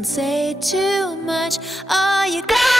don't say too much. Oh, you got.